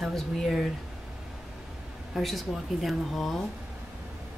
That was weird. I was just walking down the hall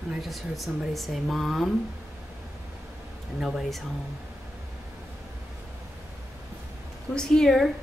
and I just heard somebody say, Mom, and nobody's home. Who's here?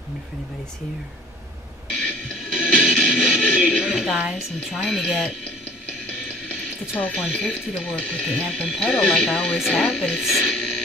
I wonder if anybody's here. Hey guys, I'm trying to get the 12150 to work with the amp and pedal like I always have, but it's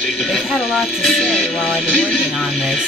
they've had a lot to say while I've been working on this.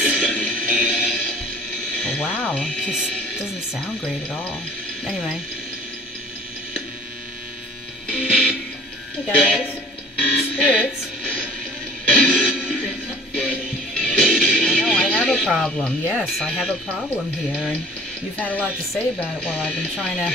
But wow, it just doesn't sound great at all. Anyway. Hey guys, spirits. I know I have a problem. Yes, I have a problem here, and you've had a lot to say about it while I've been trying to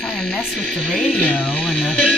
trying to mess with the radio and the.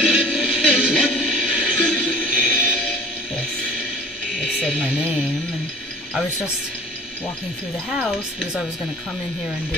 I was just walking through the house because I was going to come in here and do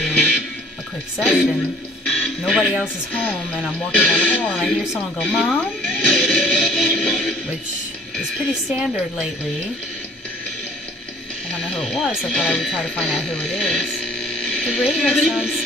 a quick session. Nobody else is home, and I'm walking down the hall, and I hear someone go, "Mom," which is pretty standard lately. I don't know who it was. I thought I would try to find out who it is. The radio sounds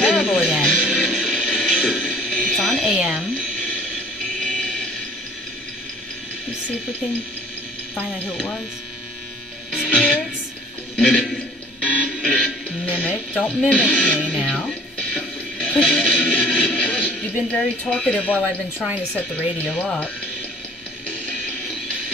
terrible again. It's on AM. Let's see if we can find out who it was. Mimic. Mimic. Don't mimic me now. You've been very talkative while I've been trying to set the radio up.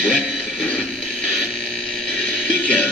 Wet. Pecan.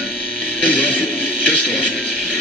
And Russell. Just off.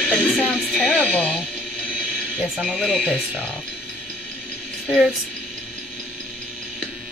But it sounds terrible. Yes, I'm a little pissed off. Spirits,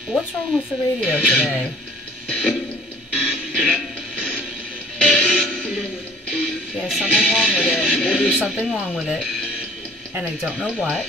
what's wrong with the radio today? Yeah, something wrong with it. There's something wrong with it. And I don't know what.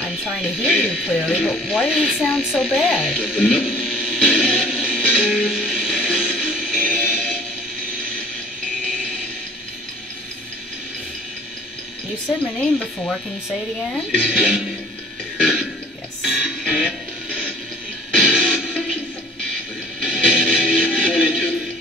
I'm trying to hear you clearly, but why did it sound so bad? You said my name before. Can you say it again? Yes.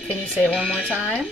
Can you say it one more time?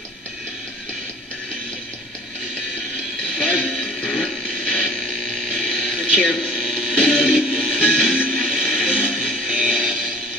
Chair.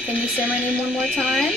Can you say my name one more time?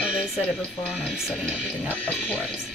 Well, they said it before when I was setting everything up, of course.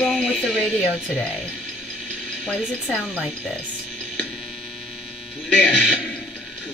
Wrong with the radio today? Why does it sound like this? There.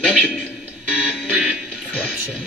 Corruption. Corruption.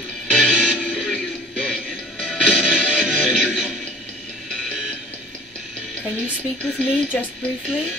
Can you speak with me just briefly?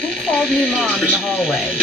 Who called me mom in the hallway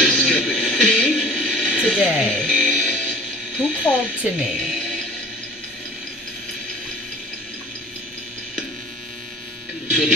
today? Who called to me? Who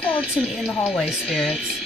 called to me in the hallway, spirits?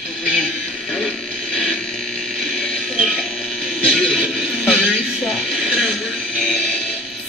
Felicia.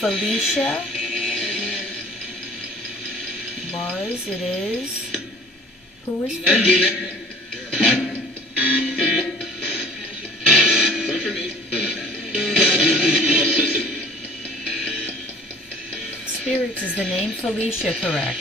Felicia. Buzz, it is. Who is Felicia? Spirits is the name Felicia, correct?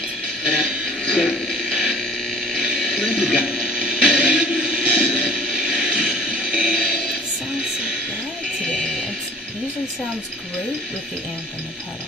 Sounds so bad today. It usually sounds great with the amp and the pedal.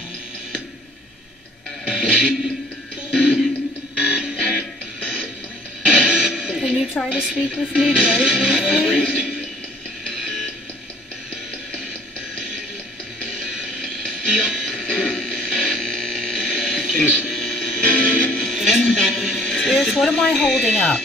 Can you try to speak with me very briefly? Spirits, what am I holding up?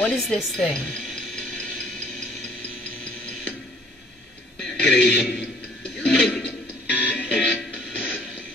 What is this thing?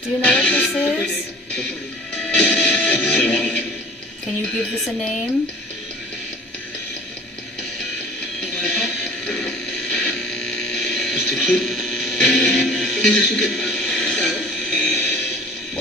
Do you know what this is? Can you give this a name? Mr. King?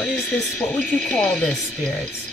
What is this? What would you call this, spirits?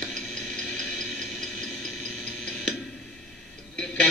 Your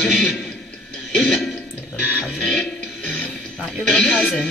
little cousin. Not your little cousin.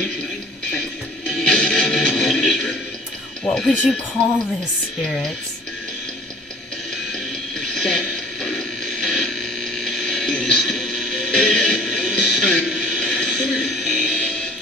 What would you call this, spirits?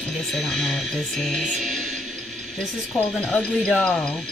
I guess I don't know what this is. This is called an ugly doll.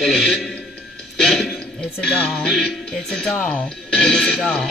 It's a doll. It's a doll. It is a doll.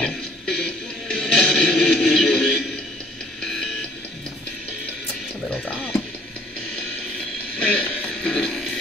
It's a little doll.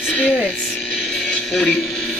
Spirits,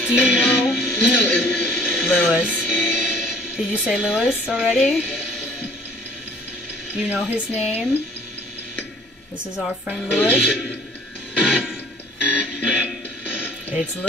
do you know Lewis? Did you say Lewis already? You know his name? This is our friend Lewis. It's Lewis.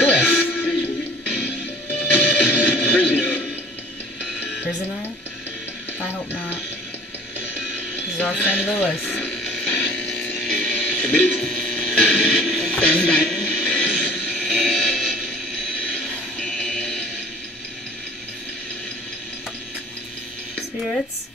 Prisoner? Prisoner? I hope not. This is our friend Lewis. Spirits?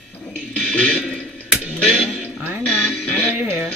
Yeah, I know. I know you're here.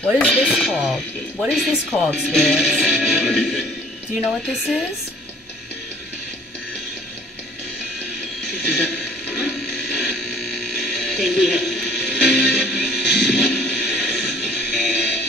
What is this called? What is this called, spirits? Do you know what this is?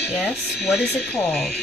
Yes? What is it called?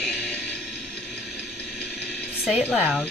Say it loud.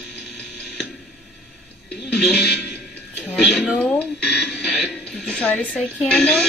Candle? Did you try to say candle?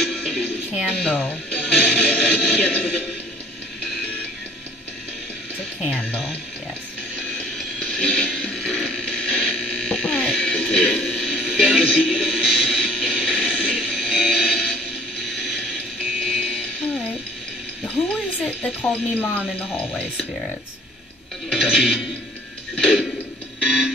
Candle. It's a candle, Alright. Who is it that called me mom in the hallway, spirits?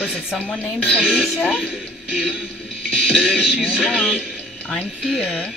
Was it someone named Felicia? Mom, I'm here.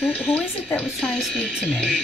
Who, who is it that was trying to speak to me?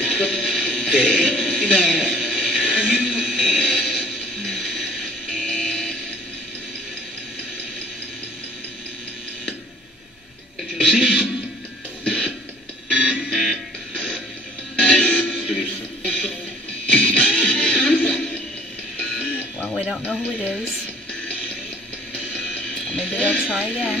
Maybe they'll try again.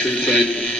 True faith.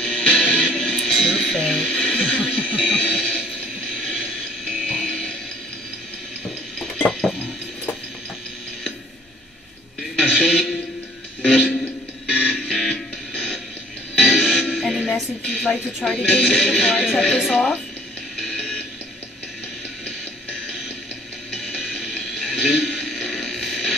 Any message you'd like to try to give me before I shut this off?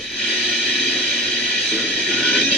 さい。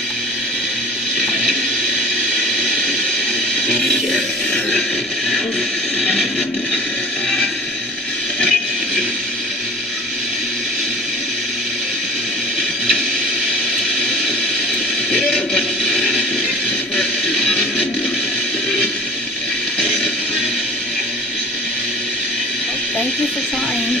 You for trying.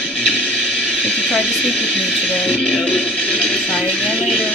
If you tried to speak with me today, try again later.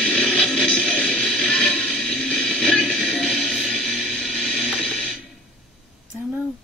I don't know.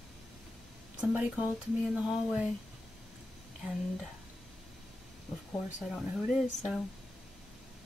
Somebody called to me in the hallway, and of course, I don't know who it is, so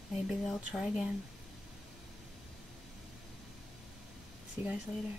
maybe they'll try again. See you guys later.